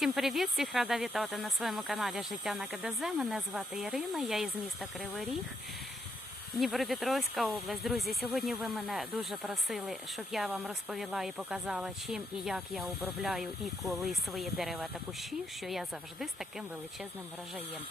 Всім привіт! Всіх рада вітати на своєму каналі Життя на КДЗ. Мене звати Ірина, я із міста Кривий Ріг, Дніпропетровська область. Друзі, сьогодні ви мене дуже просили, щоб я вам розповіла і показала, чим і як я обробляю і коли свої дерева та кущі, що я завжди з таким величезним врожаєм.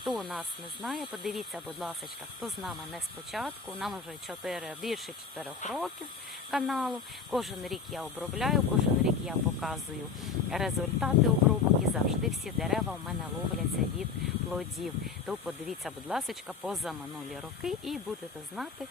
Хто нас не знає, подивіться, будь ласка, хто з нами не спочатку. Нам вже 4, більше 4 років каналу. Кожен рік я обробляю, кожен рік я показую результати обробок і завжди всі дерева в мене ловляться від плодів. То подивіться, будь ласка, поза минулі роки і будете знати,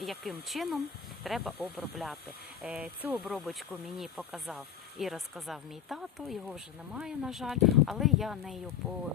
яким чином треба обробляти. Е, Цю обробочку мені показав і розказав мій тато. Його вже немає, на жаль, але я нею по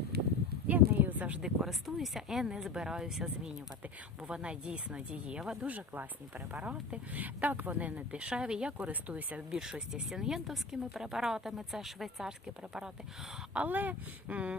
я нею завжди користуюся і не збираюся змінювати, бо вона дійсно дієва, дуже класні препарати. Так, вони не дешеві. Я користуюся в більшості сінгентовськими препаратами, це швейцарські препарати. Але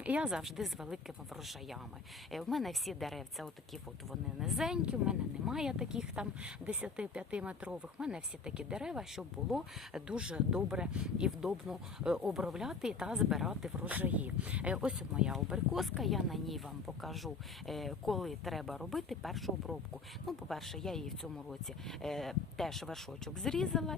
я завжди з великими врожаями. Е, В мене всі деревця, отакі от вони низенькі, в мене немає таких там 10-5 метрових. В мене всі такі дерева, щоб було дуже добре і вдобно е, обробляти та збирати врожаї. Е, Ось моя оберкоска, я на ній вам покажу, е, коли треба робити першу обробку. Ну, по-перше, я її в цьому році е, теж вершочок зрізала,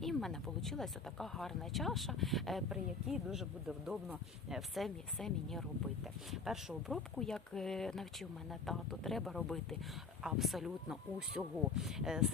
і в мене вийшла така гарна чаша, е, при якій дуже буде вдобно все, все мені робити. Першу обробку, як навчив мене тато, треба робити абсолютно усього.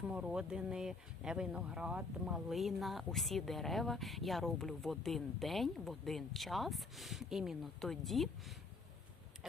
Смородини, виноград, малина, усі дерева я роблю в один день, в один час. Іменно тоді,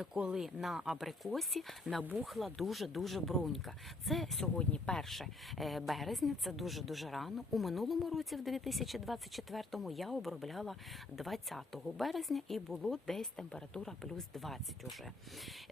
коли на абрикосі набухла дуже-дуже брунька. Це сьогодні 1 е, березня, це дуже-дуже рано. У минулому році, в 2024-му, я обробляла 20 березня і було десь температура плюс 20 уже.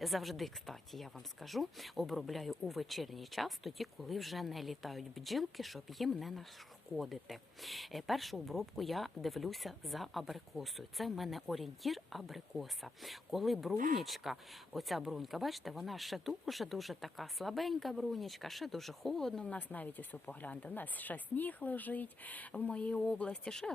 Завжди, кстати, я вам скажу, обробляю у вечірній час, тоді, коли вже не літають бджілки, щоб їм не нашкодити. Е, Першу обробку я дивлюся за абрикосою. Це в мене орієнтір абрикоса. Коли брунічка, оця брунька, бачите, вона ще дуже-дуже така слабенька брунічка, ще дуже холодно. У нас навіть ось погляньте, у нас ще сніг лежить в моїй області, ще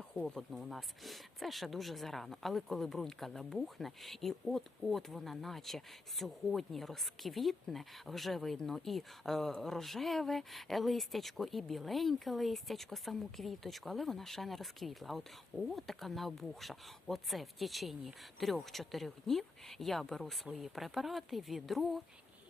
холодно у нас. Це ще дуже зарано. Але коли брунька набухне, і от-от вона, наче сьогодні розквітне, вже видно і е, рожеве листячко, і біленьке листячко, саму квіточку, але вона ще не розквітла. А От, от така набухша. Оце в течение трьох-чотирьох днів я беру свої препарати, відро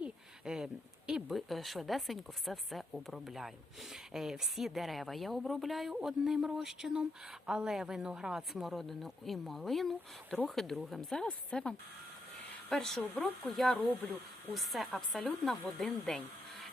і, е, і е, швидесенько все-все обробляю. Е, Всі дерева я обробляю одним розчином, але виноград, смородину і малину трохи другим. Зараз все вам Першу обробку я роблю усе абсолютно в один день.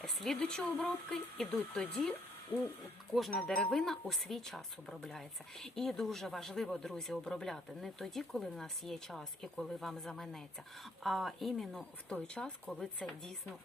Слідучі обробки йдуть тоді. У кожна деревина у свій час обробляється, і дуже важливо, друзі, обробляти не тоді, коли в нас є час і коли вам заманеться, а іменно в той час, коли це дійсно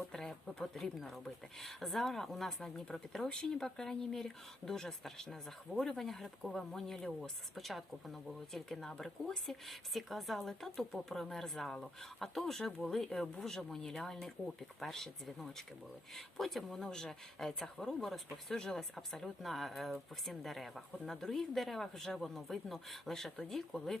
потрібно робити. Зараз у нас на Дніпропетровщині, по крайній мірі, дуже страшне захворювання грибкове моніліоз. Спочатку воно було тільки на абрикосі, всі казали, та то попромерзало. А то вже були е, був моніліальний опік, перші дзвіночки були. Потім воно вже е, ця хвороба розповсюджилась абсолютно е, по всім деревах. От на других деревах вже воно видно лише тоді, коли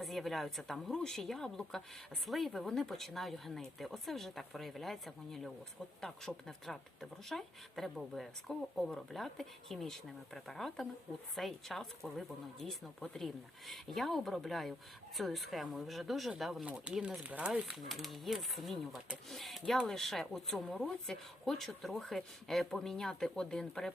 з'являються там груші, яблука, сливи, вони починають гнити. Оце вже так проявляється моніліоз. От так, щоб не втратити врожай, треба обов'язково обробляти хімічними препаратами у цей час, коли воно дійсно потрібне. Я обробляю цю схемою вже дуже давно і не збираюсь її змінювати. Я лише у цьому році хочу трохи е, поміняти один препарат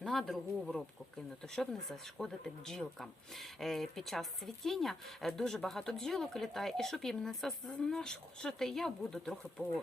на другу обробку кинути, щоб не зашкодити бджілкам. Е, Під час цвітіння е, дуже багато бджілок літає, і щоб їм не зас- я буду трохи по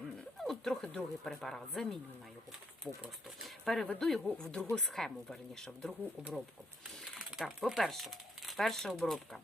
ну, трохи другий препарат, заміню на його попросту. Переведу його в другу схему, верніше, в другу обробку. Так, по-перше, перша обробка.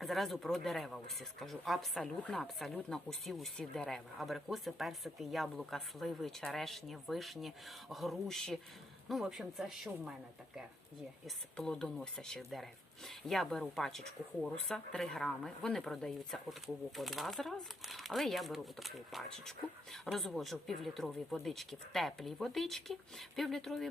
Зразу про дерева усі скажу. Абсолютно, абсолютно усі усі дерева. Абрикоси, персики, яблука, сливи, черешні, вишні, груші. Ну, в общем, це що в мене таке є із плодоносящих дерев. Я беру пачечку хоруса 3 грами. Вони продаються отаково по два зразу, але я беру таку пачечку, розводжу в півлітровій водички в теплій водички, в півлітровій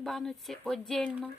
баночці віддільно.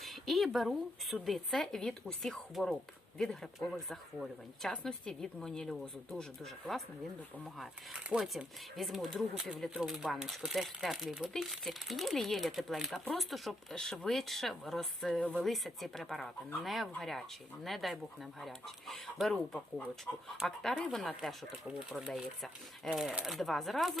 І беру сюди це від усіх хвороб від грибкових захворювань, в частності від моніліозу. Дуже дуже класно він допомагає. Потім візьму другу півлітрову баночку, теж в теплій водичці, єлі-єлі тепленька, просто щоб швидше розвелися ці препарати. Не в гарячій, не дай Бог не в гарячій. Беру упаковочку. Актари вона теж такого продається е, два зразу,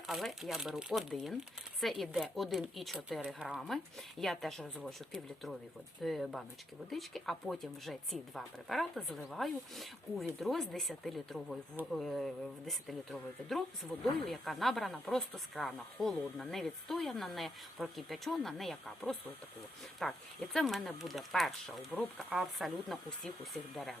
але я беру один. Це іде 1,4 грами. Я теж розводжу півлітрові е, баночки водички, а потім вже ці два препарати зливаю у відро з 10-літрової в, е, 10-літрове відро з водою, яка набрана просто з крана, холодна, не відстояна, не прокипячена, не яка, просто такого. Так, і це в мене буде перша обробка абсолютно усіх усіх дерев.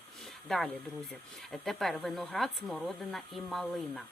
Далі, друзі, тепер виноград, смородина і малина.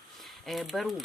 Е, Беру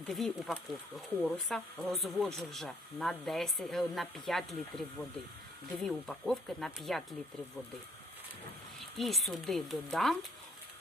дві упаковки хоруса, розводжу вже на 10, е, на 5 літрів води. Дві упаковки на 5 літрів води. І сюди додам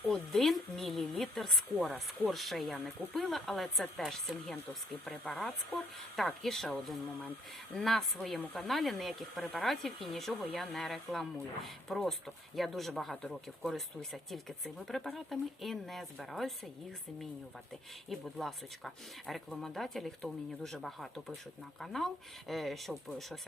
1 мл скора. Скор ще я не купила, але це теж сингентовський препарат скор. Так, і ще один момент. На своєму каналі ніяких препаратів і нічого я не рекламую. Просто я дуже багато років користуюся тільки цими препаратами і не збираюся їх змінювати. І, будь ласочка, рекламодателі, хто мені дуже багато пишуть на канал, е, щоб щось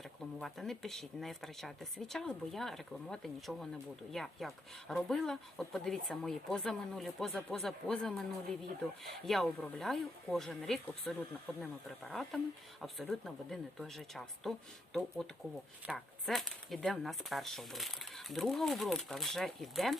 рекламувати, не пишіть, не втрачайте свій час, бо я рекламувати нічого не буду. Я як робила, от подивіться мої позаминулі, поза поза позаминулі відео. Я обробляю кожен рік абсолютно одними препаратами, абсолютно в один і той же час. То, то от кого. Так, це іде в нас перша обробка. Друга обробка вже іде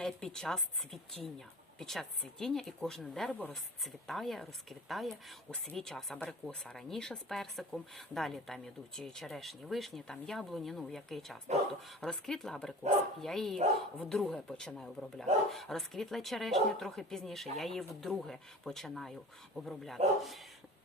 е, під час цвітіння. Під час цвітіння і кожне дерево розцвітає, розквітає у свій час. Абрикоса раніше з персиком, далі там ідуть черешні, вишні, там яблуні, ну в який час. Тобто розквітла абрикоса, я її вдруге починаю обробляти. Розквітла черешня трохи пізніше, я її вдруге починаю обробляти.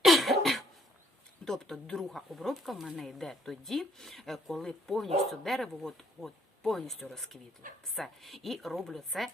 Тобто друга обробка в мене йде тоді, е, коли повністю дерево от, от, повністю розквітло. Все. І роблю це.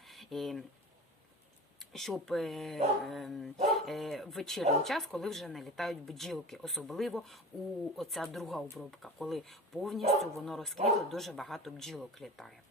Е, щоб е, е, е, в вечірній час, коли вже не літають бджілки, особливо у оця друга обробка, коли повністю воно розквітло, дуже багато бджілок літає.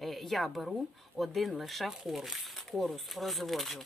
Е, я беру один лише хорус. Хорус розводжу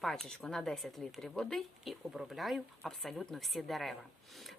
пачечку на 10 літрів води і обробляю абсолютно всі дерева.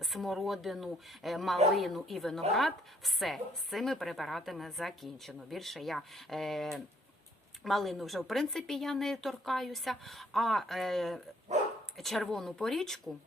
Смородину, е, малину і виноград все з цими препаратами закінчено. Більше я. Малину вже в принципі я не торкаюся, а е, червону порічку,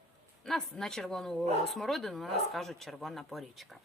нас на червону смородину у нас кажуть червона порічка.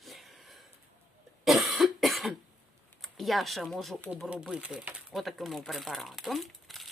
Я ще можу обробити отаким препаратом.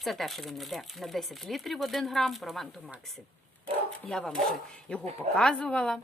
Це теж він йде на 10 літрів 1 грам Прованто Максі. Я вам вже його показувала.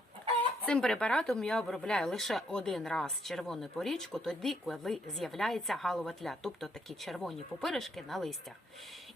Цим препаратом я обробляю лише один раз червону порічку, тоді, коли з'являється галова тля, тобто такі червоні пупиришки на листях.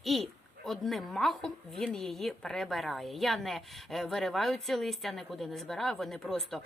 І одним махом він її прибирає. Я не е, вириваю ці листя, нікуди не збираю, вони просто.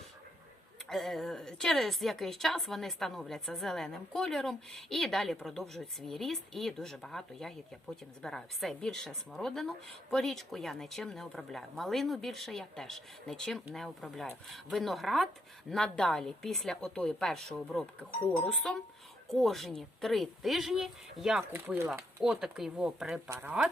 Е, Через якийсь час вони становляться зеленим кольором і далі продовжують свій ріст, і дуже багато ягід я потім збираю. Все більше смородину порічку я нічим не обробляю. Малину більше я теж нічим не обробляю. Виноград надалі, після отої першої обробки хорусом, кожні три тижні я купила отакий препарат.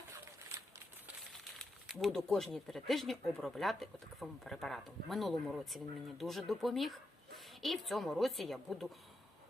Буду кожні три тижні обробляти отаким препаратом. В минулому році він мені дуже допоміг. І в цьому році я буду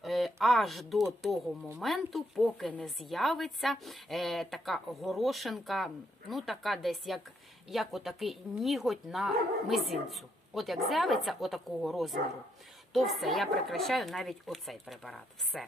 е, аж до того моменту, поки не з'явиться е, така горошинка, ну така десь як, як отакий ніготь на мизинцю. От як з'явиться отакого розміру, то все, я прекращаю навіть оцей препарат. Все.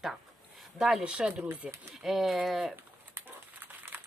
Так. Далі ще, друзі, е,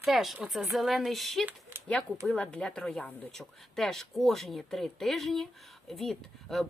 Теж оце зелений щит я купила для трояндочок. Теж кожні три тижні від е,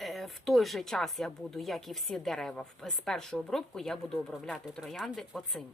е, в той же час я буду, як і всі дерева, з першої обробку я буду обробляти троянди оцим.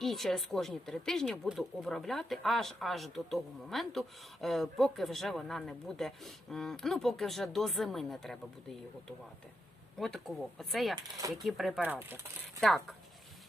І через кожні три тижні буду обробляти аж аж до того моменту, е, поки вже вона не буде, ну поки вже до зими не треба буде її готувати. Отаково. Оце я які препарати. Так,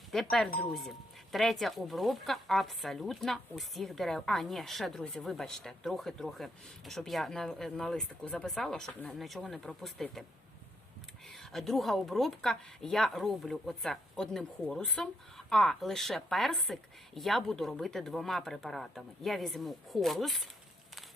тепер, друзі, третя обробка абсолютно усіх дерев. А, ні, ще, друзі, вибачте, трохи-трохи, щоб я на, на листику записала, щоб нічого не пропустити. Друга обробка я роблю оце одним хорусом, а лише персик я буду робити двома препаратами. Я візьму хорус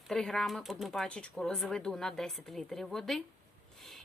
3 грами, одну пачечку, розведу на 10 літрів води.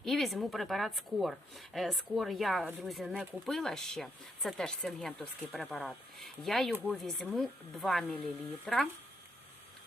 І візьму препарат Скор. Е, Скор я, друзі, не купила ще. Це теж сингентовський препарат. Я його візьму 2 мл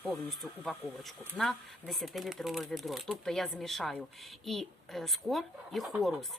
повністю упаковочку на 10-літрове відро. Тобто я змішаю і е, скор, і хорус.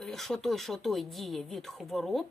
Е, Що той, що той діє від хвороб,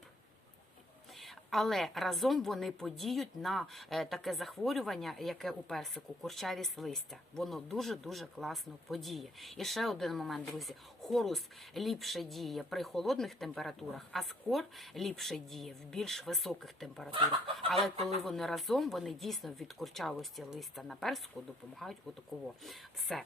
але разом вони подіють на е, таке захворювання, яке у персику, курчавість листя. Воно дуже-дуже класно подіє. І ще один момент, друзі. Хорус ліпше діє при холодних температурах, а скор ліпше діє в більш високих температурах. Але коли вони разом, вони дійсно від курчавості листя на персику допомагають у отаково. Все.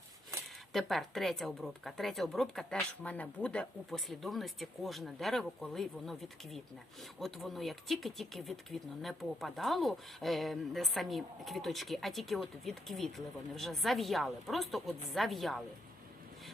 Тепер третя обробка. Третя обробка теж в мене буде у послідовності кожне дерево, коли воно відквітне. От воно як тільки-тільки відквітно, не поопадало е, самі квіточки, а тільки от відквітли вони вже зав'яли, просто от зав'яли.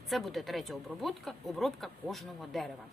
Це буде третя обробка, обробка кожного дерева.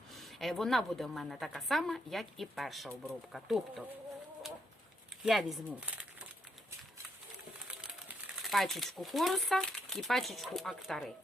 Е, Вона буде в мене така сама, як і перша обробка. Тобто я візьму пачечку хоруса і пачечку актари.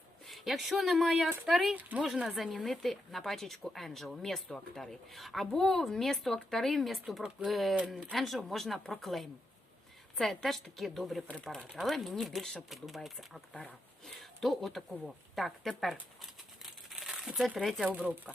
Якщо немає актари, можна замінити на пачечку Енджел вмісто актари. Або вмісто актари, вмісто Енджел можна проклейм. Це теж такі добрі препарати, але мені більше подобається актара. То отаково. Так, тепер це третя обробка.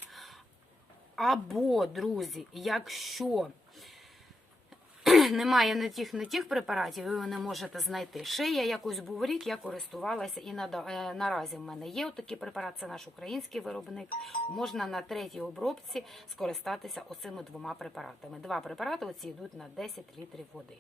Або, друзі, якщо немає не тих, не тих препаратів, ви не можете знайти. Ще я якось був рік, я користувалася і е, наразі в мене є отакий препарат, це наш український виробник. Можна на третій обробці скористатися оцими двома препаратами. Два препарати оці йдуть на 10 літрів води.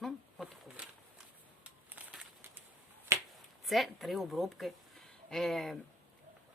Ну, от таку. Це три обробки е,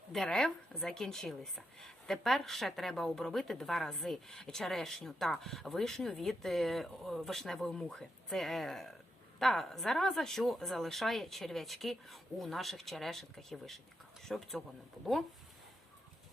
дерев закінчилися. Тепер ще треба обробити два рази черешню та вишню від е, вишневої мухи. Це е, та зараза, що залишає черв'ячки у наших черешенках і вишеньках. Щоб цього не було,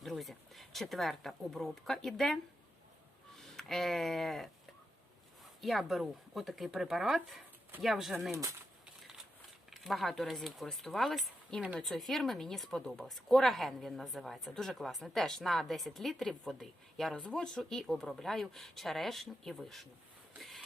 друзі, четверта обробка іде. Е, я беру отакий препарат, я вже ним багато разів користувалась. Іменно цієї фірми мені сподобався. Кораген він називається. Дуже класний. Теж на 10 літрів води я розводжу і обробляю черешню і вишню.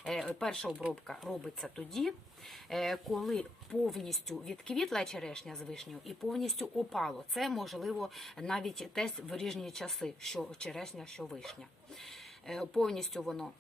Е, Перша обробка робиться тоді, е, коли повністю відквітла черешня з вишнею і повністю опало. Це можливо навіть десь в різні часи, що черешня, що вишня. Е, Повністю воно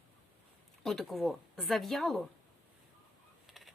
отаково зав'яло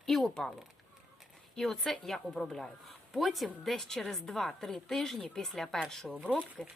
і опало. І оце я обробляю. Потім, десь через 2-3 тижні після першої обробки,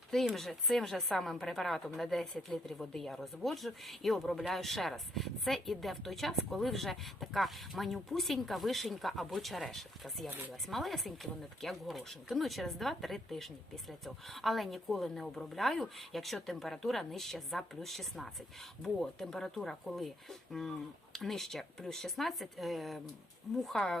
тим же, цим же самим препаратом на 10 літрів води я розводжу і обробляю ще раз. Це іде в той час, коли вже така манюпусінька, вишенька або черешенка з'явилась. Малесенькі вони такі, як горошинки. Ну, через 2-3 тижні після цього. Але ніколи не обробляю, якщо температура нижче за плюс 16. Бо температура, коли м, нижче плюс 16, е, муха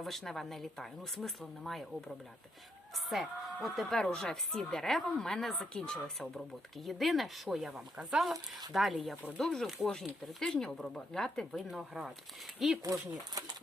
вишнева не літає. Ну, смислу немає обробляти. Все, от тепер уже всі дерева в мене закінчилися оброботки. Єдине, що я вам казала, далі я продовжую кожні три тижні обробляти виноград. І кожні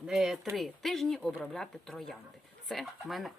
е, три тижні обробляти троянди. Це в мене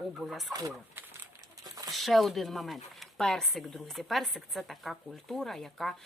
обов'язково. Ще один момент. Персик, друзі. Персик це така культура, яка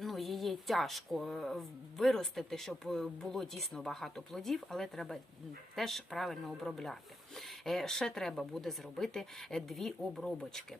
ну, її тяжко е, виростити, щоб е, було дійсно багато плодів, але треба теж правильно обробляти. Е, Ще треба буде зробити дві обробочки.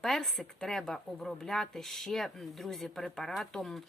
Персик треба обробляти ще, друзі, препаратом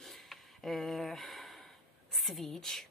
свіч.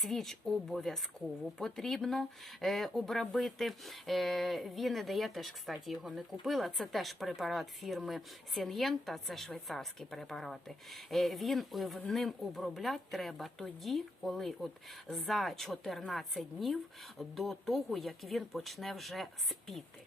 Свіч обов'язково потрібно е, обробити. Е, він іде, я теж, кстати, його не купила. Це теж препарат фірми Сінгента, це швейцарські препарати. Е, він ним обробляти треба тоді, коли от за 14 днів до того, як він почне вже спіти.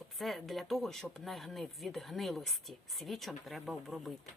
Оце для того, щоб не гнив від гнилості. Свічом треба обробити.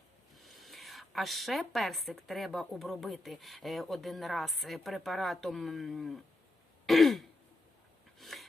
А ще персик треба обробити е, один раз е, препаратом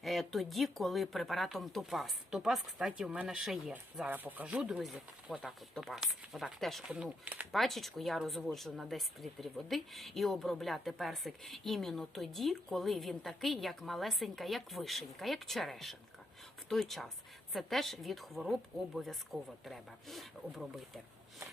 е, тоді, коли препаратом топаз. Топаз, кстати, у мене ще є. Зараз покажу, друзі. Отак от топаз. Отак теж одну пачечку я розводжу на 10 літрів води і обробляти персик іменно тоді, коли він такий, як малесенька, як вишенька, як черешенка. В той час. Це теж від хвороб обов'язково треба обробити.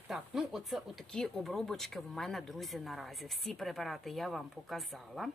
Так, ну оце отакі обробочки в мене, друзі, наразі. Всі препарати я вам показала.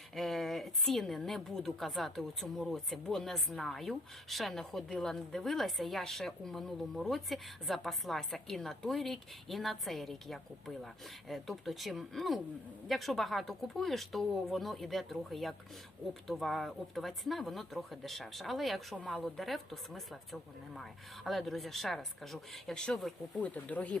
Е, ціни не буду казати у цьому році, бо не знаю. Ще не ходила, не дивилася. Я ще у минулому році запаслася і на той рік, і на цей рік я купила. Е, тобто, чим, ну, якщо багато купуєш, то воно іде трохи як оптова, оптова ціна, воно трохи дешевше. Але якщо мало дерев, то смисла в цього немає. Але, друзі, ще раз скажу: якщо ви купуєте дорогі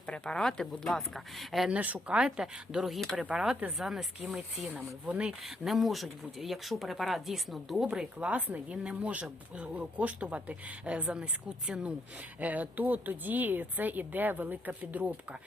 препарати, будь ласка, е, не шукайте дорогі препарати за низькими цінами. Вони не можуть бути. Якщо препарат дійсно добрий, класний, він не може е, коштувати е, за низьку ціну. То тоді це іде велика підробка.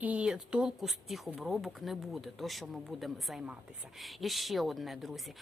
І толку з тих обробок не буде, то що ми будемо займатися. І ще одне, друзі.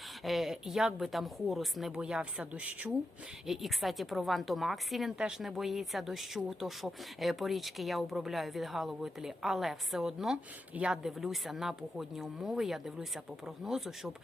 Як би там хорус не боявся дощу, і, кстати, про Вантомаксі він теж не боїться дощу, то що по річки я обробляю від тлі, але все одно я дивлюся на погодні умови, я дивлюся по прогнозу, щоб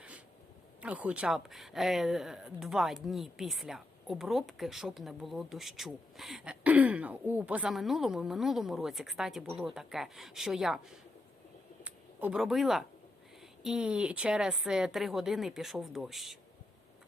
хоча б е, два дні після. Обробки, щоб не було дощу. У позаминулому і минулому році, кстати, було таке, що я обробила і через е, три години пішов дощ.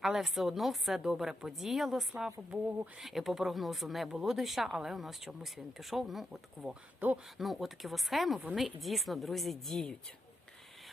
Але все одно все добре подіяло, слава Богу. І по прогнозу не було доща, але у нас чомусь він пішов. Ну, от кво. То ну, от такі схеми вони дійсно, друзі, діють.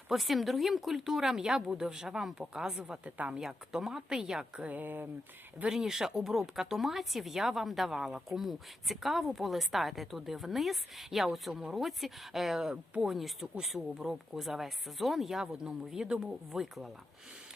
По всім другим культурам я буду вже вам показувати там, як томати, як е, верніше обробка томатів я вам давала. Кому цікаво, полистайте туди вниз. Я у цьому році е, повністю усю обробку за весь сезон я в одному відео виклала.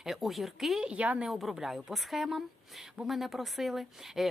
Е, Огірки я не обробляю по схемам, бо мене просили.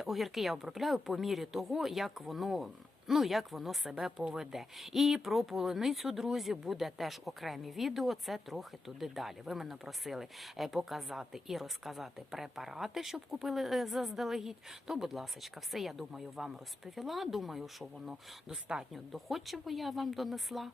Огірки я обробляю по мірі того, як воно. Ну, як воно себе поведе. І про полуницю, друзі, буде теж окремі відео, це трохи туди далі. Ви мене просили е, показати і розказати препарати, щоб купили е, заздалегідь. То, будь ласка, все я думаю, вам розповіла. Думаю, що воно достатньо доходчиво я вам донесла.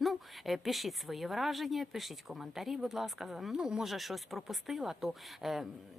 Ну, е, пишіть свої враження, пишіть коментарі, будь ласка. Ну, може, щось пропустила, то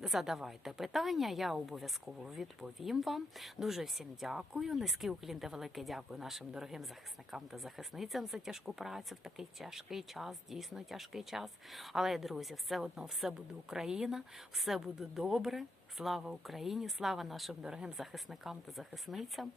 задавайте питання, я обов'язково відповім вам. Дуже всім дякую. Низький уклін та велике дякую нашим дорогим захисникам та захисницям за тяжку працю в такий тяжкий час, дійсно тяжкий час. Але, друзі, все одно все буде Україна, все буде добре. Слава Україні, слава нашим дорогим захисникам та захисницям.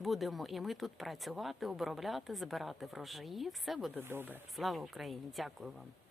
Будемо і ми тут працювати, обробляти, збирати врожаї. Все буде добре. Слава Україні! Дякую вам.